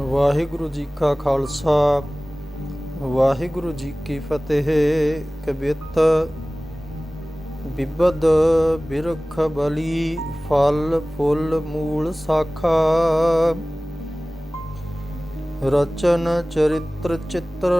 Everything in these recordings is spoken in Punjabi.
ਵਾਹਿਗੁਰੂ ਜੀ ਕਾ ਖਾਲਸਾ, ਵਾਹਿਗੁਰੂ ਜੀ ਕੀ ਫਤਿਹ। ਕਬਿਤ ਬਿਬਦ ਬਿਰਖ ਬਲੀ, ਫਲ ਫੁੱਲ ਮੂਲ ਸਾਖਾ। ਰਚਨ ਚਰਿਤ੍ਰ ਚਿੱਤਰ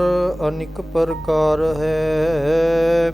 ਅਨਿਕ ਪ੍ਰਕਾਰ ਹੈ।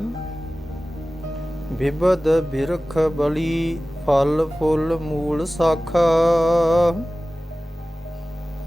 ਬਿਬਦ ਬਿਰਖ ਬਲੀ, ਫਲ ਫੁੱਲ ਮੂਲ ਸਾਖਾ।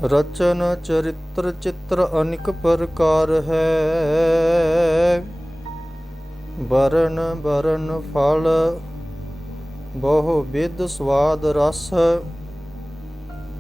ਰਚਨ, ਚਰਿਤ੍ਰ, ਚਿੱਤਰ ਅਨਿਕ ਪ੍ਰਕਾਰ ਹੈ। ਬਰਨ ਬਰਨ ਫਲ, ਬਹੁ ਵਿਦ ਸਵਾਦ ਰਸ।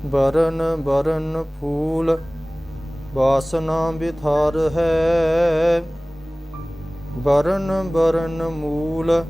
ਬਰਨ ਬਰਨ ਫੂਲ, ਵਾਸਨਾ ਵਿਥਾਰ ਹੈ। ਬਰਨ ਬਰਨ ਮੂਲ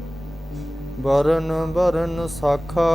ਬਰਨ ਬਰਨ ਸਾਖਾ।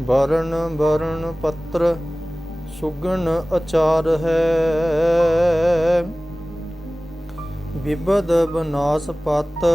ਵਰਣ ਵਰਣ ਪੱਤਰ ਸੁਗਣ ਅਚਾਰ ਹੈ। ਵਿਬਦ ਬਨਾਸ ਪਤ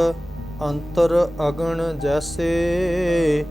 ਅੰਤਰ ਅਗਣ ਜੈਸੇ,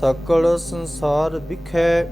ਸਕਲ ਸੰਸਾਰ ਵਿਖੈ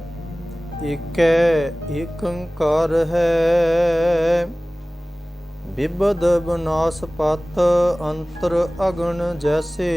ਏਕੈ ਏਕੰਕਾਰ ਹੈ। ਬਿਬਦ ਬਨਾਸ ਪਤ ਅੰਤਰ ਅਗਣ ਜੈਸੇ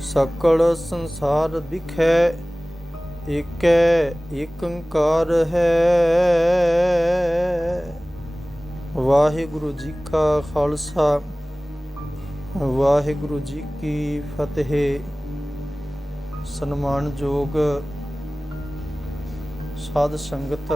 ਸਕਲ ਸੰਸਾਰ ਵਿਖੈ ਏਕੈ ਏਕੰਕਾਰ ਹੈ। ਵਾਹਿਗੁਰੂ ਜੀ ਕਾ ਖਾਲਸਾ, ਵਾਹਿਗੁਰੂ ਜੀ ਕੀ ਫਤਿਹ। ਸਨਮਾਨਯੋਗ ਸਾਧ ਸੰਗਤ,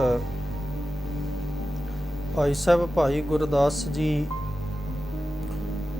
ਭਾਈ ਸਾਹਿਬ, ਭਾਈ ਗੁਰਦਾਸ ਜੀ,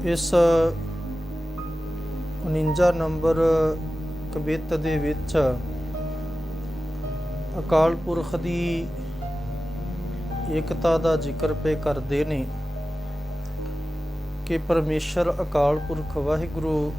ਇਸ 49 ਨੰਬਰ ਕਵਿਤ ਦੇ ਵਿੱਚ ਅਕਾਲ ਪੁਰਖ ਦੀ ਏਕਤਾ ਦਾ ਜ਼ਿਕਰ ਪੇ ਕਰਦੇ ਨੇ ਕਿ ਪਰਮੇਸ਼ਰ ਅਕਾਲ ਪੁਰਖ ਵਾਹਿਗੁਰੂ,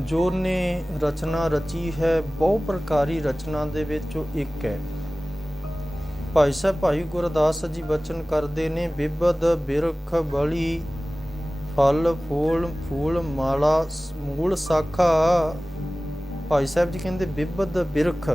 ਜੋ ਨੇ ਰਚਨਾ ਰਚੀ ਹੈ, ਬਹੁ ਪ੍ਰਕਾਰੀ ਰਚਨਾ ਦੇ ਵਿੱਚੋਂ ਇੱਕ ਹੈ। ਭਾਈ ਸਾਹਿਬ, ਭਾਈ ਗੁਰਦਾਸ ਜੀ ਬਚਨ ਕਰਦੇ ਨੇ, ਬਿਬਦ ਬਿਰਖ ਬਲੀ ਫਲ, ਫੂਲ ਫੂਲ ਮਾਲਾ ਮੂਲ ਸਾਖਾ। ਭਾਈ ਸਾਹਿਬ ਜੀ ਕਹਿੰਦੇ, ਬਿਬਦ ਬਿਰਖ।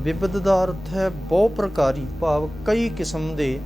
ਬਿਬਦ ਦਾ ਅਰਥ ਹੈ ਬਹੁ ਪ੍ਰਕਾਰੀ ਭਾਵ ਕਈ ਕਿਸਮ ਦੇ।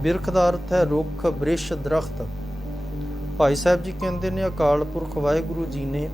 ਬਿਰਖ ਦਾ ਅਰਥ ਹੈ ਰੁੱਖ, ਬ੍ਰਿਸ਼, ਦਰਖਤ। ਭਾਈ ਸਾਹਿਬ ਜੀ ਕਹਿੰਦੇ ਨੇ, ਅਕਾਲ ਪੁਰਖ ਵਾਹਿਗੁਰੂ ਜੀ ਨੇ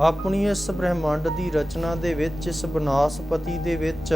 ਆਪਣੀ ਇਸ ਬ੍ਰਹਿਮੰਡ ਦੀ ਰਚਨਾ ਦੇ ਵਿੱਚ, ਇਸ ਬਨਾਸਪਤੀ ਦੇ ਵਿੱਚ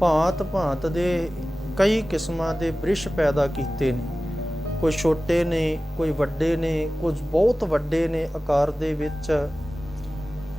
ਭਾਂਤ ਭਾਂਤ ਦੇ ਕਈ ਕਿਸਮਾਂ ਦੇ ਬ੍ਰਿਸ਼ ਪੈਦਾ ਕੀਤੇ ਨੇ। ਕੋਈ ਛੋਟੇ ਨੇ, ਕੋਈ ਵੱਡੇ ਨੇ, ਕੁਝ ਬਹੁਤ ਵੱਡੇ ਨੇ ਆਕਾਰ ਦੇ ਵਿੱਚ।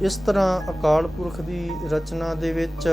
ਇਸ ਤਰ੍ਹਾਂ ਅਕਾਲ ਪੁਰਖ ਦੀ ਰਚਨਾ ਦੇ ਵਿੱਚ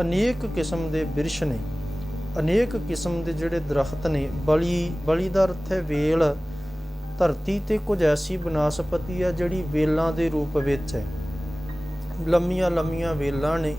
ਅਨੇਕ ਕਿਸਮ ਦੇ ਬਿਰਸ਼ ਨੇ, ਅਨੇਕ ਕਿਸਮ ਦੇ ਜਿਹੜੇ ਦਰਖਤ ਨੇ, ਬਲੀ ਬਲੀ ਦਾ ਅਰਥ ਹੈ ਵੇਲ, ਧਰਤੀ ਤੇ ਕੁਝ ਐਸੀ ਬਨਾਸਪਤੀ ਆ ਜਿਹੜੀ ਵੇਲਾਂ ਦੇ ਰੂਪ ਵਿੱਚ ਹੈ। ਲੰਮੀਆਂ ਲੰਮੀਆਂ ਵੇਲਾਂ ਨੇ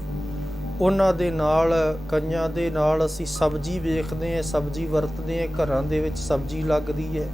ਉਹਨਾਂ ਦੇ ਨਾਲ, ਕਈਆਂ ਦੇ ਨਾਲ ਅਸੀਂ ਸਬਜ਼ੀ ਵੇਖਦੇ ਹਾਂ, ਸਬਜ਼ੀ ਵਰਤਦੇ ਹਾਂ, ਘਰਾਂ ਦੇ ਵਿੱਚ ਸਬਜ਼ੀ ਲੱਗਦੀ ਹੈ,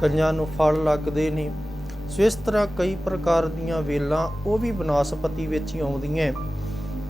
ਕਈਆਂ ਨੂੰ ਫਲ ਲੱਗਦੇ ਨੇ। ਸੋ ਇਸ ਤਰ੍ਹਾਂ ਕਈ ਪ੍ਰਕਾਰ ਦੀਆਂ ਵੇਲਾਂ ਉਹ ਵੀ ਬਨਾਸਪਤੀ ਵਿੱਚ ਹੀ ਆਉਂਦੀਆਂ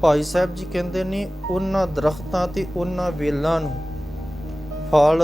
ਭਾਈ ਸਾਹਿਬ ਜੀ ਕਹਿੰਦੇ ਨੇ, ਉਹਨਾਂ ਦਰਖਤਾਂ ਤੇ ਉਹਨਾਂ ਵੇਲਾਂ ਨੂੰ ਫਲ,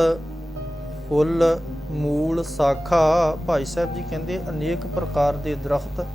ਫੁੱਲ, ਮੂਲ, ਸਾਖਾ, ਭਾਈ ਸਾਹਿਬ ਜੀ ਕਹਿੰਦੇ ਅਨੇਕ ਪ੍ਰਕਾਰ ਦੇ ਦਰਖਤ,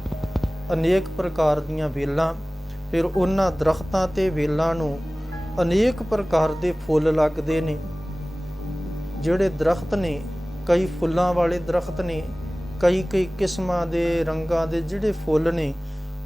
ਅਨੇਕ ਪ੍ਰਕਾਰ ਦੀਆਂ ਵੇਲਾਂ ਫਿਰ ਉਹਨਾਂ ਦਰਖਤਾਂ ਤੇ ਵੇਲਾਂ ਨੂੰ ਅਨੇਕ ਪ੍ਰਕਾਰ ਦੇ ਫੁੱਲ ਲੱਗਦੇ ਨੇ, ਜਿਹੜੇ ਦਰਖਤ ਨੇ, ਕਈ ਫੁੱਲਾਂ ਵਾਲੇ ਦਰਖਤ ਨੇ, ਕਈ ਕਈ ਕਿਸਮਾਂ ਦੇ ਰੰਗਾਂ ਦੇ ਜਿਹੜੇ ਫੁੱਲ ਨੇ,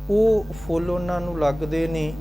ਉਹ ਫੁੱਲ ਉਹਨਾਂ ਨੂੰ ਲੱਗਦੇ ਨੇ,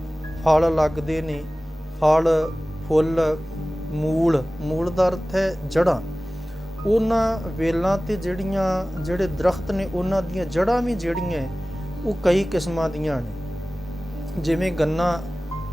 ਫਲ ਲੱਗਦੇ ਨੇ, ਫਲ, ਫੁੱਲ, ਮੂਲ ਮੂਲ ਦਾ ਅਰਥ ਹੈ ਜੜਾਂ ਉਹਨਾਂ ਵੇਲਾਂ ਤੇ ਜਿਹੜੀਆਂ, ਜਿਹੜੇ ਦਰਖਤ ਨੇ, ਉਹਨਾਂ ਦੀਆਂ ਜੜਾਂ ਵੀ ਜਿਹੜੀਆਂ, ਉਹ ਕਈ ਕਿਸਮਾਂ ਦੀਆਂ ਨੇ। ਜਿਵੇਂ ਗੰਨਾ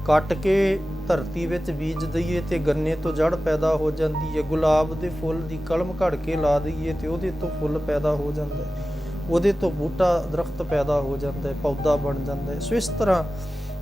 ਕੱਟ ਕੇ ਧਰਤੀ ਵਿੱਚ ਬੀਜ ਦਈਏ ਤੇ ਗੰਨੇ ਤੋਂ ਜੜ ਪੈਦਾ ਹੋ ਜਾਂਦੀ ਹੈ, ਗੁਲਾਬ ਦੇ ਫੁੱਲ ਦੀ ਕਲਮ ਘੜ ਕੇ ਲਾ ਦਈਏ ਤੇ ਉਹਦੇ ਤੋਂ ਫੁੱਲ ਪੈਦਾ ਹੋ ਜਾਂਦਾ ਹੈ। ਉਹਦੇ ਤੋਂ ਬੂਟਾ ਦਰਖਤ ਪੈਦਾ ਹੋ ਜਾਂਦਾ ਹੈ, ਪੌਦਾ ਬਣ ਜਾਂਦਾ ਹੈ। ਸੋ ਇਸ ਤਰ੍ਹਾਂ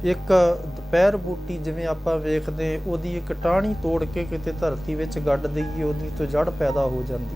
ਇੱਕ ਦੁਪਹਿਰ ਬੂਟੀ ਜਿਵੇਂ ਆਪਾਂ ਵੇਖਦੇ ਉਹਦੀ ਇੱਕ ਟਾਹਣੀ ਤੋੜ ਕੇ ਕਿਤੇ ਧਰਤੀ ਵਿੱਚ ਗੱਡ ਦਈਏ, ਉਹਦੀ ਤੋਂ ਜੜ ਪੈਦਾ ਹੋ ਜਾਂਦੀ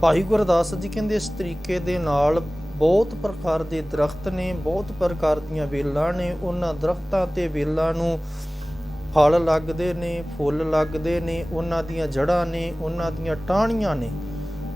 ਭਾਈ ਗੁਰਦਾਸ ਜੀ ਕਹਿੰਦੇ, ਇਸ ਤਰੀਕੇ ਦੇ ਨਾਲ ਬਹੁਤ ਪ੍ਰਕਾਰ ਦੇ ਦਰਖਤ ਨੇ, ਬਹੁਤ ਪ੍ਰਕਾਰ ਦੀਆਂ ਵੇਲਾਂ ਨੇ। ਉਹਨਾਂ ਦਰਖਤਾਂ ਤੇ ਵੇਲਾਂ ਨੂੰ ਫਲ ਲੱਗਦੇ ਨੇ, ਫੁੱਲ ਲੱਗਦੇ ਨੇ, ਉਹਨਾਂ ਦੀਆਂ ਜੜਾਂ ਨੇ, ਉਹਨਾਂ ਦੀਆਂ ਟਾਹਣੀਆਂ ਨੇ।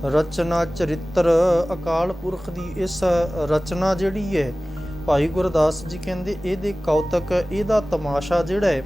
ਰਚਨਾ ਚਰਿੱਤਰ ਅਕਾਲ ਪੁਰਖ ਦੀ ਇਸ ਰਚਨਾ ਜਿਹੜੀ ਹੈ, ਭਾਈ ਗੁਰਦਾਸ ਜੀ ਕਹਿੰਦੇ, ਇਹਦੇ ਕੌਤਕ, ਇਹਦਾ ਤਮਾਸ਼ਾ ਜਿਹੜਾ ਹੈ,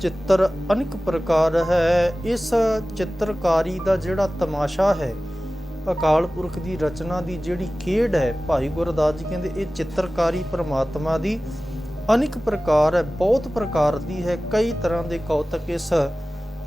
ਚਿੱਤਰ ਅਨੇਕ ਪ੍ਰਕਾਰ ਹੈ। ਇਸ ਚਿੱਤਰਕਾਰੀ ਦਾ ਜਿਹੜਾ ਤਮਾਸ਼ਾ ਹੈ ਅਕਾਲ ਪੁਰਖ ਦੀ ਰਚਨਾ ਦੀ ਜਿਹੜੀ ਖੇਡ ਹੈ, ਭਾਈ ਗੁਰਦਾਸ ਜੀ ਕਹਿੰਦੇ, ਇਹ ਚਿੱਤਰਕਾਰੀ ਪ੍ਰਮਾਤਮਾ ਦੀ ਅਨੇਕ ਪ੍ਰਕਾਰ ਹੈ, ਬਹੁਤ ਪ੍ਰਕਾਰ ਦੀ ਹੈ, ਕਈ ਤਰ੍ਹਾਂ ਦੇ ਕੌਤਕ ਇਸ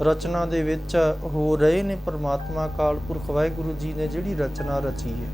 ਰਚਨਾ ਦੇ ਵਿੱਚ ਹੋ ਰਹੇ ਨੇ। ਪ੍ਰਮਾਤਮਾ ਅਕਾਲ ਪੁਰਖ ਵਾਹਿਗੁਰੂ ਜੀ ਨੇ ਜਿਹੜੀ ਰਚਨਾ ਰਚੀ ਹੈ।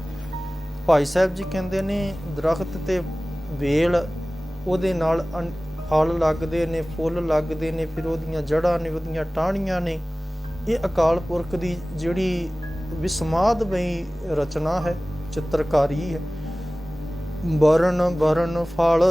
ਭਾਈ ਸਾਹਿਬ ਜੀ ਕਹਿੰਦੇ ਨੇ, ਦਰਖਤ ਤੇ ਵੇਲ ਉਹਦੇ ਨਾਲ ਅਨ- ਫਲ ਲੱਗਦੇ ਨੇ, ਫੁੱਲ ਲੱਗਦੇ ਨੇ, ਫਿਰ ਉਹਦੀਆਂ ਜੜਾਂ ਨੇ, ਉਹਦੀਆਂ ਟਾਹਣੀਆਂ ਨੇ। ਇਹ ਅਕਾਲ ਪੁਰਖ ਦੀ ਜਿਹੜੀ ਵਿਸਮਾਦਮਈ ਰਚਨਾ ਹੈ, ਚਿੱਤਰਕਾਰੀ ਹੈ। ਬਰਨ ਬਰਨ ਫਲ,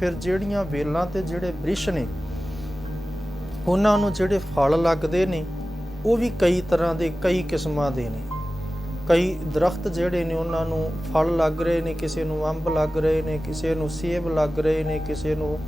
ਫਿਰ ਜਿਹੜੀਆਂ ਵੇਲਾਂ ਤੇ ਜਿਹੜੇ ਬ੍ਰਿਸ਼ ਨੇ, ਉਹਨਾਂ ਨੂੰ ਜਿਹੜੇ ਫਲ ਲੱਗਦੇ ਨੇ, ਉਹ ਵੀ ਕਈ ਤਰ੍ਹਾਂ ਦੇ, ਕਈ ਕਿਸਮਾਂ ਦੇ ਨੇ। ਕਈ ਦਰਖਤ ਜਿਹੜੇ ਨੇ, ਉਹਨਾਂ ਨੂੰ ਫਲ ਲੱਗ ਰਹੇ ਨੇ, ਕਿਸੇ ਨੂੰ ਅੰਬ ਲੱਗ ਰਹੇ ਨੇ, ਕਿਸੇ ਨੂੰ ਸੇਬ ਲੱਗ ਰਹੇ ਨੇ, ਕਿਸੇ ਨੂੰ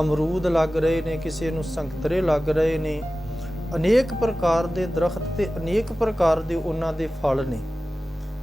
ਅਮਰੂਦ ਲੱਗ ਰਹੇ ਨੇ, ਕਿਸੇ ਨੂੰ ਸੰਤਰੇ ਲੱਗ ਰਹੇ ਨੇ। ਅਨੇਕ ਪ੍ਰਕਾਰ ਦੇ ਦਰਖਤ ਤੇ ਅਨੇਕ ਪ੍ਰਕਾਰ ਦੇ ਉਹਨਾਂ ਦੇ ਫਲ ਨੇ।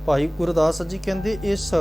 ਭਾਈ ਗੁਰਦਾਸ ਜੀ ਕਹਿੰਦੇ, ਇਸ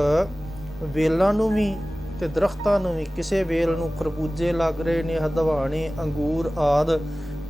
ਵੇਲਾਂ ਨੂੰ ਵੀ ਤੇ ਦਰਖਤਾਂ ਨੂੰ ਵੀ ਕਿਸੇ ਵੇਲ ਨੂੰ ਖਰਬੂਜੇ ਲੱਗ ਰਹੇ ਨੇ, ਹਦਵਾਣੇ, ਅੰਗੂਰ ਆਦ,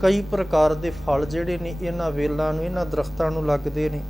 ਕਈ ਪ੍ਰਕਾਰ ਦੇ ਫਲ ਜਿਹੜੇ ਨੇ, ਇਹਨਾਂ ਵੇਲਾਂ ਨੂੰ, ਇਹਨਾਂ ਦਰਖਤਾਂ ਨੂੰ ਲੱਗਦੇ ਨੇ।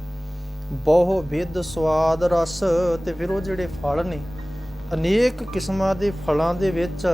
ਬਹੁ ਵਿਧ ਸਵਾਦ ਰਸ ਤੇ ਫਿਰ ਉਹ ਜਿਹੜੇ ਫਲ ਨੇ, ਅਨੇਕ ਕਿਸਮਾਂ ਦੇ ਫਲਾਂ ਦੇ ਵਿੱਚ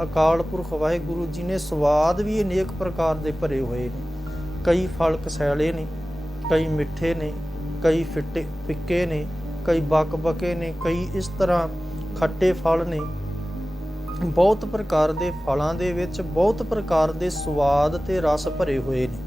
ਅਕਾਲ ਪੁਰਖ ਵਾਹਿਗੁਰੂ ਜੀ ਨੇ ਸਵਾਦ ਵੀ ਅਨੇਕ ਪ੍ਰਕਾਰ ਦੇ ਭਰੇ ਹੋਏ ਨੇ। ਕਈ ਫਲ ਕਸੈਲੇ ਨੇ, ਕਈ ਮਿੱਠੇ ਨੇ, ਕਈ ਫਿੱਟੇ ਫਿੱਕੇ ਨੇ, ਕਈ ਬਕਬਕੇ ਨੇ, ਕਈ ਇਸ ਤਰ੍ਹਾਂ ਖੱਟੇ ਫਲ ਨੇ। ਬਹੁਤ ਪ੍ਰਕਾਰ ਦੇ ਫਲਾਂ ਦੇ ਵਿੱਚ ਬਹੁਤ ਪ੍ਰਕਾਰ ਦੇ ਸਵਾਦ ਤੇ ਰਸ ਭਰੇ ਹੋਏ ਨੇ।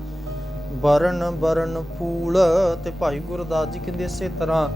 ਬਰਨ ਬਰਨ ਫੂਲ ਤੇ ਭਾਈ ਗੁਰਦਾਸ ਜੀ ਕਹਿੰਦੇ ਇਸੇ ਤਰ੍ਹਾਂ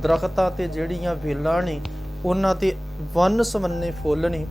ਦਰਖਤਾਂ ਤੇ ਜਿਹੜੀਆਂ ਵੇਲਾਂ ਨੇ, ਉਹਨਾਂ ਤੇ ਵੰਨ ਸਵੰਨੇ ਫੁੱਲ ਨੇ।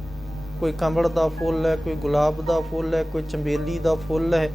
ਕੋਈ ਕਮਲ ਦਾ ਫੁੱਲ ਹੈ, ਕੋਈ ਗੁਲਾਬ ਦਾ ਫੁੱਲ ਹੈ, ਕੋਈ ਚੰਬੇਲੀ ਦਾ ਫੁੱਲ ਹੈ,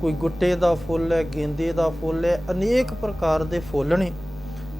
ਕੋਈ ਗੁੱਟੇ ਦਾ ਫੁੱਲ ਹੈ, ਗੇਂਦੇ ਦਾ ਫੁੱਲ ਹੈ, ਅਨੇਕ ਪ੍ਰਕਾਰ ਦੇ ਫੁੱਲ ਨੇ।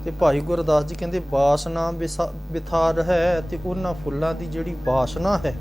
ਤੇ ਭਾਈ ਗੁਰਦਾਸ ਜੀ ਕਹਿੰਦੇ, ਬਾਸਨਾ ਵਿਸਾ- ਵਿਥਾਰ ਹੈ ਤੇ ਉਹਨਾਂ ਫੁੱਲਾਂ ਦੀ ਜਿਹੜੀ ਬਾਸਨਾ ਹੈ,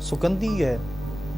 ਸੁਗੰਧੀ ਹੈ।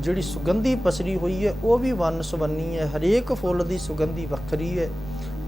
ਜਿਹੜੀ ਸੁਗੰਧੀ ਪਸਰੀ ਹੋਈ ਹੈ, ਉਹ ਵੀ ਵੰਨ ਸੁਵੰਨੀ ਹੈ। ਹਰੇਕ ਫੁੱਲ ਦੀ ਸੁਗੰਧੀ ਵੱਖਰੀ ਹੈ।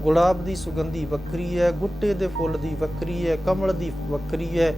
ਗੁਲਾਬ ਦੀ ਸੁਗੰਧੀ ਵੱਖਰੀ ਹੈ, ਗੁੱਟੇ ਦੇ ਫੁੱਲ ਦੀ ਵੱਖਰੀ ਹੈ, ਕਮਲ ਦੀ ਵੱਖਰੀ ਹੈ।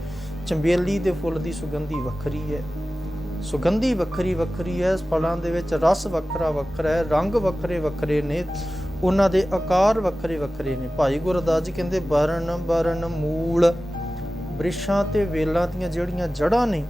ਚੰਬੇਲੀ ਦੇ ਫੁੱਲ ਦੀ ਸੁਗੰਧੀ ਵੱਖਰੀ ਹੈ। ਸੁਗੰਧੀ ਵੱਖਰੀ ਵੱਖਰੀ ਹੈ। ਫਲਾਂ ਦੇ ਵਿੱਚ ਰਸ ਵੱਖਰਾ ਵੱਖਰਾ ਹੈ। ਰੰਗ ਵੱਖਰੇ ਵੱਖਰੇ ਨੇ। ਉਹਨਾਂ ਦੇ ਆਕਾਰ ਵੱਖਰੇ ਵੱਖਰੇ ਨੇ। ਭਾਈ ਗੁਰਦਾਸ ਜੀ ਕਹਿੰਦੇ, ਬਰਨ ਬਰਨ ਮੂਲ, ਬ੍ਰਿਸ਼ਾਂ ਤੇ ਵੇਲਾਂ ਦੀਆਂ ਜਿਹੜੀਆਂ ਜੜਾਂ ਨੇ,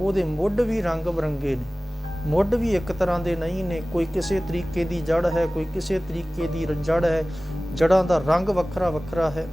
ਉਹਦੇ ਮੁੱਢ ਵੀ ਰੰਗ ਬਰੰਗੇ ਨੇ। ਮੁੱਢ ਵੀ ਇੱਕ ਤਰ੍ਹਾਂ ਦੇ ਨਹੀਂ ਨੇ। ਕੋਈ ਕਿਸੇ ਤਰੀਕੇ ਦੀ ਜੜ ਹੈ, ਕੋਈ ਕਿਸੇ ਤਰੀਕੇ ਦੀ ਜੜ ਹੈ। ਜੜਾਂ ਦਾ ਰੰਗ ਵੱਖਰਾ ਵੱਖਰਾ ਹੈ।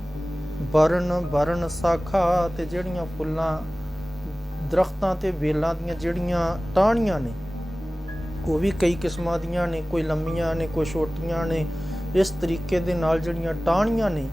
ਵਰਨ ਵਰਨ ਸਾਖਾ ਤੇ ਜਿਹੜੀਆਂ ਫੁੱਲਾਂ, ਦਰਖਤਾਂ ਤੇ ਵੇਲਾਂ ਦੀਆਂ ਜਿਹੜੀਆਂ ਟਾਹਣੀਆਂ ਨੇ, ਉਹ ਵੀ ਕਈ ਕਿਸਮਾਂ ਦੀਆਂ ਨੇ, ਕੋਈ ਲੰਮੀਆਂ ਨੇ, ਕੋਈ ਛੋਟੀਆਂ ਨੇ, ਇਸ ਤਰੀਕੇ ਦੇ ਨਾਲ ਜਿਹੜੀਆਂ ਟਾਹਣੀਆਂ ਨੇ,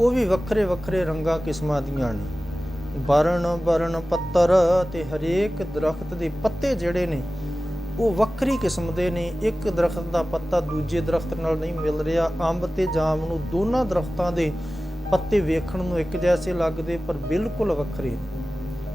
ਉਹ ਵੀ ਵੱਖਰੇ ਵੱਖਰੇ ਰੰਗਾਂ ਕਿਸਮਾਂ ਦੀਆਂ ਨੇ। ਵਰਣ ਵਰਣ ਪੱਤਰ ਤੇ ਹਰੇਕ ਦਰਖਤ ਦੇ ਪੱਤੇ ਜਿਹੜੇ ਨੇ, ਉਹ ਵੱਖਰੀ ਕਿਸਮ ਦੇ ਨੇ। ਇੱਕ ਦਰਖਤ ਦਾ ਪੱਤਾ ਦੂਜੇ ਦਰਖਤ ਨਾਲ ਨਹੀਂ ਮਿਲ ਰਿਹਾ। ਅੰਬ ਤੇ ਜਾਮ ਨੂੰ ਦੋਨਾਂ ਦਰਖਤਾਂ ਦੇ ਪੱਤੇ ਵੇਖਣ ਨੂੰ ਇੱਕ ਜੈਸੇ ਲੱਗਦੇ, ਪਰ ਬਿਲਕੁਲ ਵੱਖਰੇ ਨੇ।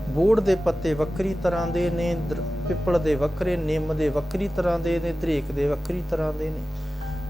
ਬੋੜ ਦੇ ਪੱਤੇ ਵੱਖਰੀ ਤਰ੍ਹਾਂ ਦੇ ਨੇ, ਦਰ- ਪਿੱਪਲ ਦੇ ਵੱਖਰੇ, ਨਿੰਮ ਦੇ ਵੱਖਰੀ ਤਰ੍ਹਾਂ ਦੇ ਨੇ ਧਰੇਕ ਦੇ ਵੱਖਰੀ ਤਰ੍ਹਾਂ ਦੇ ਨੇ।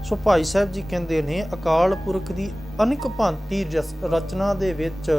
ਸੋ ਭਾਈ ਸਾਹਿਬ ਜੀ ਕਹਿੰਦੇ ਨੇ, ਅਕਾਲ ਪੁਰਖ ਦੀ ਅਨੇਕ ਭਾਂਤੀ ਰਸ- ਰਚਨਾ ਦੇ ਵਿੱਚ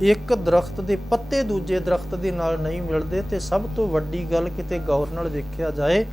ਇੱਕ ਦਰਖਤ ਦੇ ਪੱਤੇ ਦੂਜੇ ਦਰਖਤ ਦੇ ਨਾਲ ਨਹੀਂ ਮਿਲਦੇ ਤੇ ਸਭ ਤੋਂ ਵੱਡੀ ਗੱਲ ਕਿਤੇ ਗੌਰ ਨਾਲ ਵੇਖਿਆ ਜਾਏ,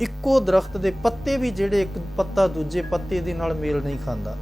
ਇੱਕੋ ਦਰਖਤ ਦੇ ਪੱਤੇ ਵੀ ਜਿਹੜੇ ਇੱਕ ਪੱਤਾ ਦੂਜੇ ਪੱਤੇ ਦੇ ਨਾਲ ਮੇਲ ਨਹੀਂ ਖਾਂਦਾ।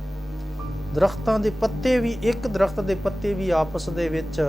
ਦਰਖਤਾਂ ਦੇ ਪੱਤੇ ਵੀ, ਇੱਕ ਦਰਖਤ ਦੇ ਪੱਤੇ ਵੀ ਆਪਸ ਦੇ ਵਿੱਚ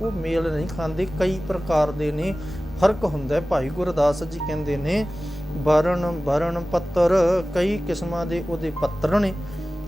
ਉਹ ਮੇਲ ਨਹੀਂ ਖਾਂਦੇ। ਕਈ ਪ੍ਰਕਾਰ ਦੇ ਨੇ, ਫ਼ਰਕ ਹੁੰਦਾ ਭਾਈ ਗੁਰਦਾਸ ਜੀ ਕਹਿੰਦੇ ਨੇ, ਵਰਣ ਬਰਨ ਪੱਤਰ, ਕਈ ਕਿਸਮਾਂ ਦੇ ਉਹਦੇ ਪੱਤਰ ਨੇ।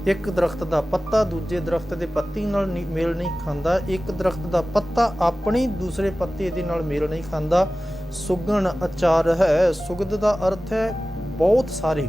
ਇੱਕ ਦਰਖਤ ਦਾ ਪੱਤਾ ਦੂਜੇ ਦਰਖਤ ਦੇ ਪੱਤੀ ਨਾਲ ਨਹੀਂ- ਮੇਲ ਨਹੀਂ ਖਾਂਦਾ। ਇੱਕ ਦਰਖਤ ਦਾ ਪੱਤਾ ਆਪਣੀ ਦੂਸਰੇ ਪੱਤੇ ਦੇ ਨਾਲ ਮੇਲ ਨਹੀਂ ਖਾਂਦਾ। ਸੁਗਣ ਅਚਾਰ ਹੈ। ਸੁਗਧ ਦਾ ਅਰਥ ਹੈ ਬਹੁਤ ਸਾਰੇ।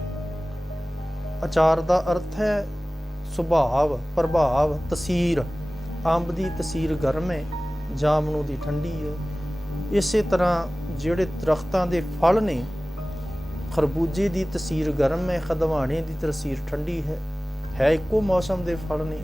ਅਚਾਰ ਦਾ ਅਰਥ ਹੈ ਸੁਭਾਵ, ਪ੍ਰਭਾਵ, ਤਸੀਰ। ਅੰਬ ਦੀ ਤਸੀਰ ਗਰਮ ਹੈ ਜਾਮਨੂ ਦੀ ਠੰਡੀ ਹੈ। ਇਸੇ ਤਰ੍ਹਾਂ ਜਿਹੜੇ ਦਰਖਤਾਂ ਦੇ ਫਲ ਨੇ, ਖਰਬੂਜੇ ਦੀ ਤਸੀਰ ਗਰਮ ਹੈ, ਖਦਵਾਣੇ ਦੀ ਤਸੀਰ ਠੰਡੀ ਹੈ ਹੈ ਇੱਕੋ ਮੌਸਮ ਦੇ ਫਲ ਨੇ।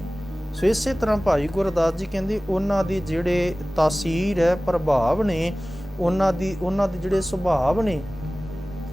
ਸੋ ਇਸੇ ਤਰ੍ਹਾਂ ਭਾਈ ਗੁਰਦਾਸ ਜੀ ਕਹਿੰਦੇ, ਉਹਨਾਂ ਦੀ ਜਿਹੜੇ ਤਾਸੀਰ ਹੈ, ਪ੍ਰਭਾਵ ਨੇ, ਉਹਨਾਂ ਦੀ, ਉਹਨਾਂ ਦੇ ਜਿਹੜੇ ਸੁਭਾਵ ਨੇ,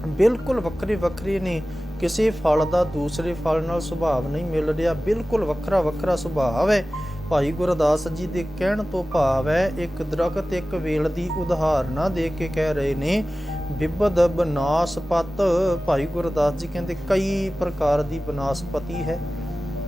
ਬਿਲਕੁਲ ਵੱਖਰੇ ਵੱਖਰੇ ਨੇ। ਕਿਸੇ ਫਲ ਦਾ ਦੂਸਰੇ ਫਲ ਨਾਲ ਸੁਭਾਵ ਨਹੀਂ ਮਿਲ ਰਿਹਾ। ਬਿਲਕੁਲ ਵੱਖਰਾ ਵੱਖਰਾ ਸੁਭਾਵ ਹੈ। ਭਾਈ ਗੁਰਦਾਸ ਜੀ ਦੇ ਕਹਿਣ ਤੋਂ ਭਾਵ ਹੈ, ਇੱਕ ਦਰਖਤ ਇੱਕ ਵੇਲ ਦੀ ਉਦਾਹਰਣਾ ਦੇ ਕੇ ਕਹਿ ਰਹੇ ਨੇ, ਬਿਬਦ ਬਨਾਸਪਤ। ਭਾਈ ਗੁਰਦਾਸ ਜੀ ਕਹਿੰਦੇ, ਕਈ ਪ੍ਰਕਾਰ ਦੀ ਬਨਾਸਪਤੀ ਹੈ।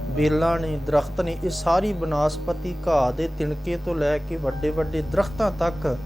ਵੇਲਾਂ ਨੇ, ਦਰਖਤ ਨੇ, ਇਹ ਸਾਰੀ ਬਨਾਸਪਤੀ ਘਾਹ ਦੇ ਤਿਣਕੇ ਤੋਂ ਲੈ ਕੇ ਵੱਡੇ ਵੱਡੇ ਦਰਖਤਾਂ ਤੱਕ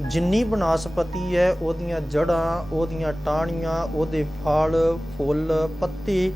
ਜਿੰਨੀ ਬਨਸਪਤੀ ਹੈ, ਉਹਦੀਆਂ ਜੜਾਂ ਉਹਦੀਆਂ ਟਾਹਣੀਆਂ, ਉਹਦੇ ਫਲ, ਫੁੱਲ, ਪੱਤੇ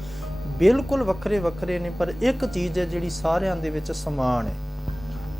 ਬਿਲਕੁਲ ਵੱਖਰੇ ਵੱਖਰੇ ਨੇ, ਪਰ ਇੱਕ ਚੀਜ਼ ਹੈ ਜਿਹੜੀ ਸਾਰਿਆਂ ਦੇ ਵਿੱਚ ਸਮਾਨ ਹੈ।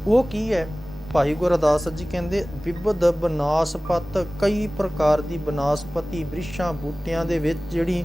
ਉਹ ਕੀ ਹੈ? ਭਾਈ ਗੁਰਦਾਸ ਜੀ ਕਹਿੰਦੇ, ਵਿਬਦ ਬਨਾਸਪਤ, ਕਈ ਪ੍ਰਕਾਰ ਦੀ ਬਨਾਸਪਤੀ ਬ੍ਰਿਸ਼ਾਂ ਬੂਟਿਆਂ ਦੇ ਵਿੱਚ ਜਿਹੜੀ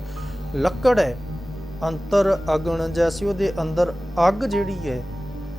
ਲੱਕੜ ਹੈ, ਅੰਤਰ ਅਗਣ ਜੈਸੀ, ਉਹਦੇ ਅੰਦਰ ਅੱਗ ਜਿਹੜੀ ਹੈ,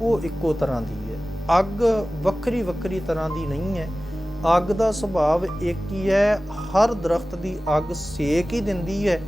ਉਹ ਇੱਕੋ ਤਰ੍ਹਾਂ ਦੀ ਹੈ। ਅੱਗ ਵੱਖਰੀ ਵੱਖਰੀ ਤਰ੍ਹਾਂ ਦੀ ਨਹੀਂ ਹੈ ਅੱਗ ਦਾ ਸੁਭਾਅ ਇੱਕ ਹੀ ਹੈ, ਹਰ ਦਰਖਤ ਦੀ ਅੱਗ ਸੇਕ ਹੀ ਦਿੰਦੀ ਹੈ।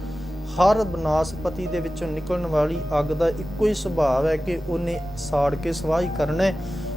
ਹਰ ਬਨਾਸਪਤੀ ਦੇ ਵਿੱਚੋਂ ਨਿਕਲਣ ਵਾਲੀ ਅੱਗ ਦਾ ਇੱਕੋ ਹੀ ਸੁਭਾਅ ਹੈ ਕਿ ਉਹਨੇ ਸਾੜ ਕੇ ਸਵਾਹੀ ਕਰਨਾ ਹੈ।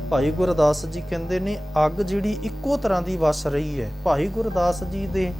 ਭਾਈ ਗੁਰਦਾਸ ਜੀ ਕਹਿੰਦੇ ਨੇ, ਅੱਗ ਜਿਹੜੀ ਇੱਕੋ ਤਰ੍ਹਾਂ ਦੀ ਵਸ ਰਹੀ ਹੈ। ਭਾਈ ਗੁਰਦਾਸ ਜੀ ਦੇ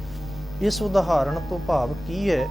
ਇਸ ਉਦਾਹਰਣ ਤੋਂ ਭਾਵ ਕੀ ਹੈ?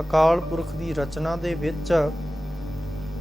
ਅਕਾਲ ਪੁਰਖ ਦੀ ਰਚਨਾ ਦੇ ਵਿੱਚ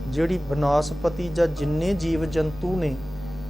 ਜਿਹੜੀ ਬਨਾਸਪਤੀ ਜਾਂ ਜਿੰਨੇ ਜੀਵ ਜੰਤੂ ਨੇ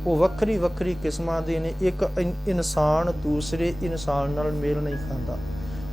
ਉਹ ਵੱਖਰੀ ਵੱਖਰੀ ਕਿਸਮਾਂ ਦੇ ਨੇ, ਇੱਕ ਇਨ- ਇਨਸਾਨ ਦੂਸਰੇ ਇਨਸਾਨ ਨਾਲ ਮੇਲ ਨਹੀਂ ਖਾਂਦਾ।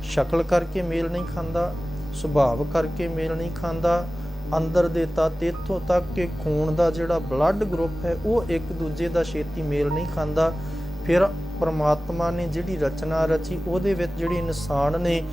ਸ਼ਕਲ ਕਰਕੇ ਮੇਲ ਨਹੀਂ ਖਾਂਦਾ, ਸੁਭਾਵ ਕਰਕੇ ਮੇਲ ਨਹੀਂ ਖਾਂਦਾ, ਅੰਦਰ ਦੇ ਤੱਤ ਇੱਥੋਂ ਤੱਕ ਕਿ ਖੂਨ ਦਾ ਜਿਹੜਾ ਬਲੱਡ ਗਰੁੱਪ ਹੈ, ਉਹ ਇੱਕ ਦੂਜੇ ਦਾ ਛੇਤੀ ਮੇਲ ਨਹੀਂ ਖਾਂਦਾ। ਫਿਰ ਪਰਮਾਤਮਾ ਨੇ ਜਿਹੜੀ ਰਚਨਾ ਰਚੀ, ਉਹਦੇ ਵਿੱਚ ਜਿਹੜੇ ਇਨਸਾਨ ਨੇ,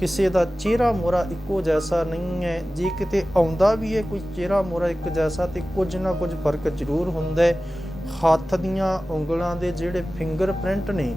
ਕਿਸੇ ਦਾ ਚਿਹਰਾ ਮੋਰਾ ਇੱਕੋ ਜੈਸਾ ਨਹੀਂ ਹੈ। ਜੇ ਕਿਤੇ ਆਉਂਦਾ ਵੀ ਹੈ ਕੋਈ ਚਿਹਰਾ ਮੋਰਾ ਇੱਕ ਜੈਸਾ, ਤੇ ਕੁਝ ਨਾ ਕੁਝ ਫ਼ਰਕ ਜ਼ਰੂਰ ਹੁੰਦਾ ਹੈ। ਹੱਥ ਦੀਆਂ ਉਂਗਲਾਂ ਦੇ ਜਿਹੜੇ ਫਿੰਗਰਪ੍ਰਿੰਟ ਨੇ,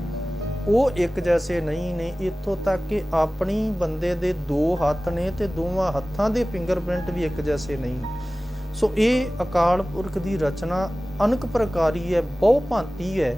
ਉਹ ਇੱਕ ਜੈਸੇ ਨਹੀਂ ਨੇ, ਇੱਥੋਂ ਤੱਕ ਕਿ ਆਪਣੀ ਬੰਦੇ ਦੇ ਦੋ ਹੱਥ ਨੇ ਤੇ ਦੋਵਾਂ ਹੱਥਾਂ ਦੇ ਫਿੰਗਰਪ੍ਰਿੰਟ ਵੀ ਇੱਕ ਜੈਸੇ ਨਹੀਂ ਸੋ ਇਹ ਅਕਾਲ ਪੁਰਖ ਦੀ ਰਚਨਾ ਅਨਕ ਪ੍ਰਕਾਰੀ ਹੈ, ਬਹੁ ਭਾਂਤੀ ਹੈ।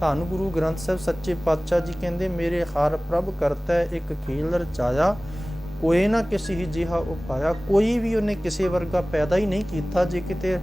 ਧੰਨ ਗੁਰੂ ਗ੍ਰੰਥ ਸਾਹਿਬ ਸੱਚੇ ਪਾਤਸ਼ਾਹ ਜੀ ਕਹਿੰਦੇ, ਮੇਰੇ ਹਰ ਪ੍ਰਭ ਕਰਤਾ ਹੈ, ਇੱਕ ਖੇਲ ਰਚਾਇਆ, ਕੋਈ ਨਾ ਕਿਸੇ ਹੀ ਜਿਹਾ ਉਪਾਇਆ, ਕੋਈ ਵੀ ਉਹਨੇ ਕਿਸੇ ਵਰਗਾ ਪੈਦਾ ਹੀ ਨਹੀਂ ਕੀਤਾ, ਜੇ ਕਿਤੇ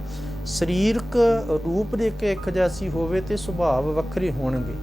ਸਰੀਰਕ ਰੂਪ ਦੇ ਕੇ ਇੱਕ ਜੈਸੀ ਹੋਵੇ ਤੇ ਸੁਭਾਅ ਵੱਖਰੇ ਹੋਣਗੇ,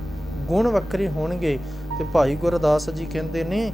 ਗੁਣ ਵੱਖਰੇ ਹੋਣਗੇ ਤੇ ਭਾਈ ਗੁਰਦਾਸ ਜੀ ਕਹਿੰਦੇ ਨੇ,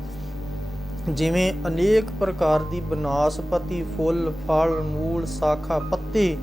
ਜਿਵੇਂ ਅਨੇਕ ਪ੍ਰਕਾਰ ਦੀ ਬਨਾਸਪਤੀ, ਫੁੱਲ, ਫਲ, ਮੂਲ, ਸਾਖਾ, ਪੱਤੇ,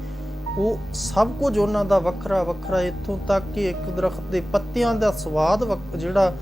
ਉਹ ਸਭ ਕੁਝ ਉਹਨਾਂ ਦਾ ਵੱਖਰਾ ਵੱਖਰਾ, ਇੱਥੋਂ ਤੱਕ ਕਿ ਇੱਕ ਦਰਖਤ ਦੇ ਪੱਤਿਆਂ ਦਾ ਸਵਾਦ ਵੱਖ- ਜਿਹੜਾ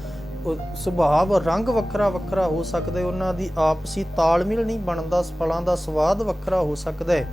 ਸੁਭਾਵ ਰੰਗ ਵੱਖਰਾ ਵੱਖਰਾ ਹੋ ਸਕਦਾ ਹੈ, ਉਹਨਾਂ ਦੀ ਆਪਸੀ ਤਾਲਮੇਲ ਨਹੀਂ ਬਣਦਾ, ਫਲਾਂ ਦਾ ਸਵਾਦ ਵੱਖਰਾ ਹੋ ਸਕਦਾ ਹੈ।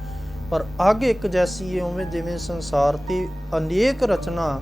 ਪਰ ਅੱਗ ਇੱਕ ਜੈਸੀ ਹੈ ਉਵੇਂ ਜਿਵੇਂ ਸੰਸਾਰ ਤੇ ਅਨੇਕ ਰਚਨਾ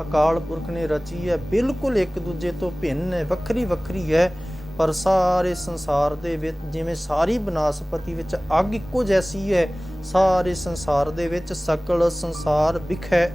ਅਕਾਲ ਪੁਰਖ ਨੇ ਰਚੀ ਹੈ। ਬਿਲਕੁਲ ਇੱਕ ਦੂਜੇ ਤੋਂ ਭਿੰਨ ਹੈ ਵੱਖਰੀ ਵੱਖਰੀ ਹੈ। ਪਰ ਸਾਰੇ ਸੰਸਾਰ ਦੇ ਵਿੱਚ ਜਿਵੇਂ ਸਾਰੀ ਬਨਾਸਪਤੀ ਵਿੱਚ ਅੱਗ ਇੱਕੋ ਜੈਸੀ ਹੈ, ਸਾਰੇ ਸੰਸਾਰ ਦੇ ਵਿੱਚ ਸਕਲ ਸੰਸਾਰ ਵਿਖੇ।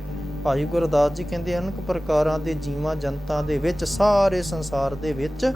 ਭਾਈ ਗੁਰਦਾਸ ਜੀ ਕਹਿੰਦੇ, ਅਨੇਕ ਪ੍ਰਕਾਰਾਂ ਦੇ ਜੀਵਾਂ ਜਨਤਾ ਦੇ ਵਿੱਚ ਸਾਰੇ ਸੰਸਾਰ ਦੇ ਵਿੱਚ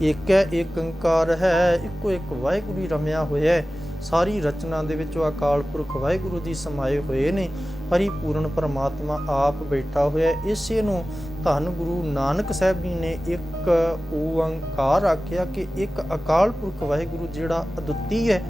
ਇੱਕ ਹੈ ਏਕੰਕਾਰ ਹੈ, ਇੱਕੋ ਇੱਕ ਵਾਹਿਗੁਰੂ ਰਮਿਆ ਹੋਇਆ ਹੈ। ਸਾਰੀ ਰਚਨਾ ਦੇ ਵਿੱਚ ਉਹ ਅਕਾਲ ਪੁਰਖ ਵਾਹਿਗੁਰੂ ਜੀ ਸਮਾਏ ਹੋਏ ਨੇ, ਪਰਿਪੂਰਨ ਪਰਮਾਤਮਾ ਆਪ ਬੈਠਾ ਹੋਇਆ ਇਸੇ ਨੂੰ ਧੰਨ ਗੁਰੂ ਨਾਨਕ ਸਾਹਿਬ ਜੀ ਨੇ ਇੱਕ ਓੰਕਾਰ ਆਖਿਆ ਕਿ ਇੱਕ ਅਕਾਲ ਪੁਰਖ ਵਾਹਿਗੁਰੂ ਜਿਹੜਾ ਅਦੁੱਤੀ ਹੈ,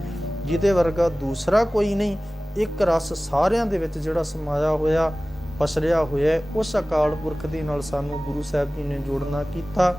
ਜਿਹਦੇ ਵਰਗਾ ਦੂਸਰਾ ਕੋਈ ਨਹੀਂ, ਇੱਕ ਰਸ ਸਾਰਿਆਂ ਦੇ ਵਿੱਚ ਜਿਹੜਾ ਸਮਾਇਆ ਹੋਇਆ, ਪਸਰਿਆ ਹੋਇਆ ਉਸ ਅਕਾਲ ਪੁਰਖ ਦੇ ਨਾਲ ਸਾਨੂੰ ਗੁਰੂ ਸਾਹਿਬ ਜੀ ਨੇ ਜੋੜਨਾ ਕੀਤਾ।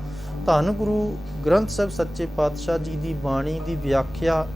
ਧੰਨ ਗੁਰੂ ਗ੍ਰੰਥ ਸਾਹਿਬ ਸੱਚੇ ਪਾਤਸ਼ਾਹ ਜੀ ਦੀ ਬਾਣੀ ਦੀ ਵਿਆਖਿਆ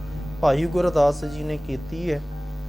ਭਾਈ ਗੁਰਦਾਸ ਜੀ ਨੇ ਕੀਤੀ ਹੈ।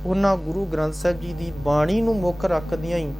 ਉਹਨਾਂ ਗੁਰੂ ਗ੍ਰੰਥ ਸਾਹਿਬ ਜੀ ਦੀ ਬਾਣੀ ਨੂੰ ਮੁੱਖ ਰੱਖਦਿਆਂ ਹੀ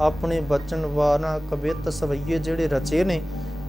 ਆਪਣੇ ਬਚਨ ਵਾਰਾਂ ਕਵਿਤ ਸਵਈਏ ਜਿਹੜੇ ਰਚੇ ਨੇ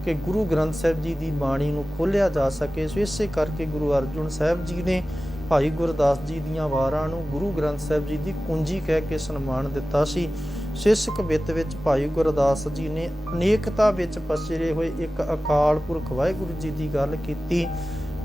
ਕਿ ਗੁਰੂ ਗ੍ਰੰਥ ਸਾਹਿਬ ਜੀ ਦੀ ਬਾਣੀ ਨੂੰ ਖੋਲਿਆ ਜਾ ਸਕੇ। ਸੋ ਇਸੇ ਕਰਕੇ ਗੁਰੂ ਅਰਜੁਨ ਸਾਹਿਬ ਜੀ ਨੇ ਭਾਈ ਗੁਰਦਾਸ ਜੀ ਦੀਆਂ ਵਾਰਾਂ ਨੂੰ ਗੁਰੂ ਗ੍ਰੰਥ ਸਾਹਿਬ ਜੀ ਦੀ ਕੁੰਜੀ ਕਹਿ ਕੇ ਸਨਮਾਨ ਦਿੱਤਾ ਸੀ। ਸਿਸ ਕਵਿਤ ਵਿੱਚ ਭਾਈ ਗੁਰਦਾਸ ਜੀ ਨੇ ਅਨੇਕਤਾ ਵਿੱਚ ਪਸਰੇ ਹੋਏ ਇੱਕ ਅਕਾਲ ਪੁਰਖ ਵਾਹਿਗੁਰੂ ਜੀ ਦੀ ਗੱਲ ਕੀਤੀ।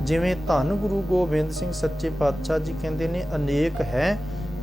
ਜਿਵੇਂ ਧੰਨ ਗੁਰੂ ਗੋਬਿੰਦ ਸਿੰਘ ਸੱਚੇ ਪਾਤਸ਼ਾਹ ਜੀ ਕਹਿੰਦੇ ਨੇ, ਅਨੇਕ ਹੈ,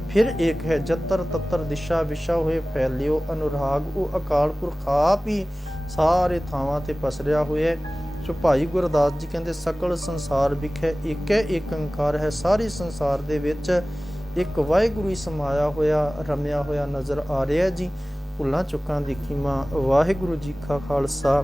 ਫਿਰ ਇੱਕ ਹੈ ਜਤਰ ਤਤਰ ਦਿਸ਼ਾ ਵਿਸ਼ਾ ਹੋਏ ਫੈਲਿਓ ਅਨੁਰਾਗ, ਉਹ ਅਕਾਲ ਪੁਰਖ ਆਪ ਹੀ ਸਾਰੇ ਥਾਵਾਂ ਤੇ ਪਸਰਿਆ ਹੋਇਆ ਸੋ ਭਾਈ ਗੁਰਦਾਸ ਜੀ ਕਹਿੰਦੇ, ਸਕਲ ਸੰਸਾਰ ਵਿਖੇ ਇੱਕ ਹੈ ਇੱਕ ਅੰਕਾਰ ਹੈ, ਸਾਰੇ ਸੰਸਾਰ ਦੇ ਵਿੱਚ ਇੱਕ ਵਾਹਿਗੁਰੂ ਹੀ ਸਮਾਇਆ ਹੋਇਆ, ਰਮਿਆ ਹੋਇਆ ਨਜ਼ਰ ਆ ਰਿਹਾ ਜੀ। ਭੁੱਲਾਂ ਚੁੱਕਾਂ ਦੀ ਖੀਮਾ, ਵਾਹਿਗੁਰੂ ਜੀ ਕਾ ਖਾਲਸਾ,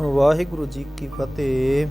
ਵਾਹਿਗੁਰੂ ਜੀ ਕੀ ਫਤਿਹ।